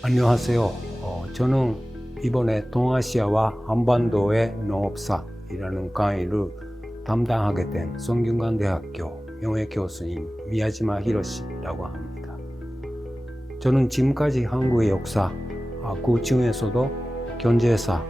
안녕하세요. 어, 저는 이번에 동아시아와 한반도의 농업사이라는 강의를 담당하게 된 성균관대학교 명예교수님 미야지마 히로시라고 합니다. 저는 지금까지 한국의 역사, 아, 그 중에서도 경제사,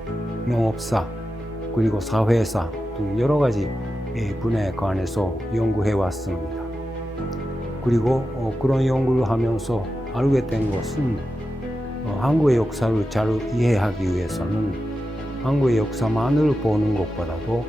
농업사, 그리고 사회사 등 여러 가지 이 분야에 관해서 연구해 왔습니다. 그리고 어, 그런 연구를 하면서 알게 된 것은 어, 한국의 역사를 잘 이해하기 위해서는 한국의 역사만을 보는 것보다도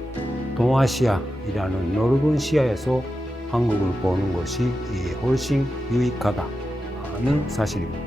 동아시아이라는 넓은 시야에서 한국을 보는 것이 이 훨씬 유익하다는 사실입니다.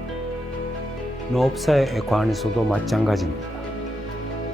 농업사에 관해서도 마찬가지입니다.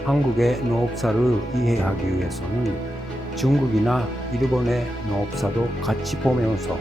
한국의 농업사를 이해하기 위해서는 중국이나 일본의 농업사도 같이 보면서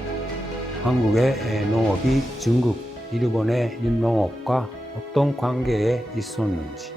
한국의 농업이 중국, 일본의 농업과 어떤 관계에 있었는지,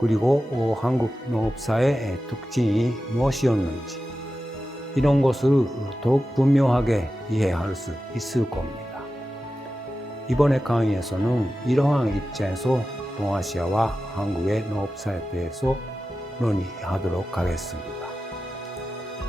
그리고 어, 한국 농업사의 특징이 무엇이었는지, 이런 것을 더욱 분명하게 이해할 수 있을 겁니다. 이번에 강의에서는 이러한 입장에서 동아시아와 한국의 농업사에 대해서 논의하도록 하겠습니다.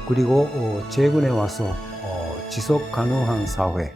그리고 어, 최근에 와서 어, 지속 가능한 사회,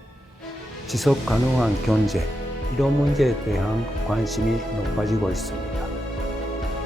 지속 가능한 경제 이런 문제에 대한 관심이 높아지고 있습니다.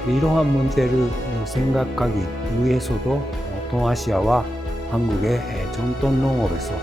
이러한 문제를 어, 생각하기 위해서도 어, 동아시아와 한국의 에, 전통 농업에서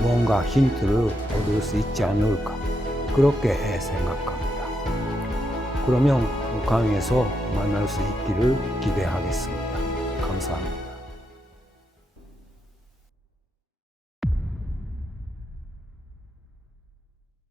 뭔가 힌트를 얻을 수 있지 않을까 그렇게 에, 생각합니다. 그러면 강의에서 만날 수 있기를 기대하겠습니다. 감사합니다.